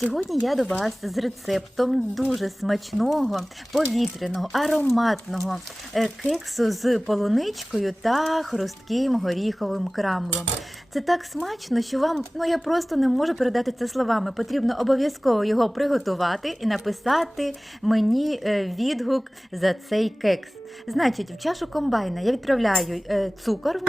Сьогодні я до вас з рецептом дуже смачного, повітряного, ароматного е, кексу з полуничкою та хрустким горіховим крамблом. Це так смачно, що вам ну я просто не можу передати це словами. Потрібно обов'язково його приготувати і написати мені е, відгук за цей кекс. Значить, в чашу комбайна я відправляю е, цукор, в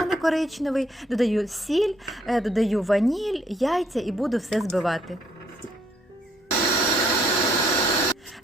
мене коричневий, додаю сіль, додаю ваніль, яйця і буду все збивати.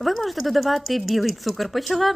Ви можете додавати білий цукор. Почала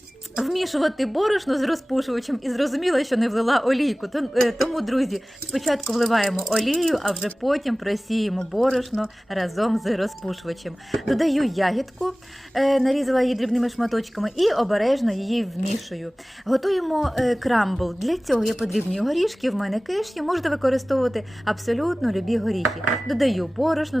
вмішувати борошно з розпушувачем і зрозуміла, що не влила олійку. Е, Тому, друзі, спочатку вливаємо олію, а вже потім просіємо борошно разом з розпушувачем. Додаю ягідку, е, нарізала її дрібними шматочками і обережно її вмішую. Готуємо е, крамбл. Для цього я подрібнюю горішки, в мене кешю, можете використовувати абсолютно любі горіхи. Додаю борошно,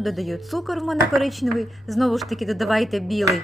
додаю цукор, в мене коричневий. Знову ж таки, додавайте білий.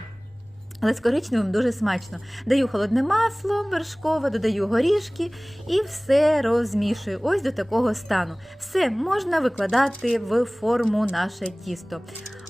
Але з коричневим дуже смачно. Даю холодне масло вершкове, додаю горішки і все розмішую. Ось до такого стану. Все можна викладати в форму наше тісто.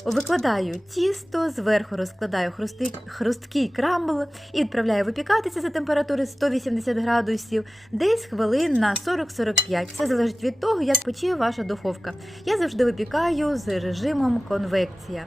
Викладаю тісто, зверху розкладаю хрусти- хрусткий крамбл і відправляю випікатися за температури 180 градусів, десь хвилин на 40-45. Все залежить від того, як пече ваша духовка. Я завжди випікаю з режимом конвекція.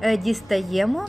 Е, Дістаємо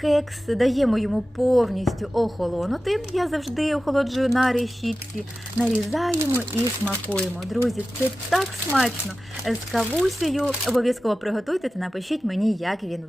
кекс, даємо йому повністю охолонути. Я завжди охолоджую на решітці, нарізаємо і смакуємо. Друзі, це так смачно. З кавусею обов'язково приготуйте та напишіть мені, як він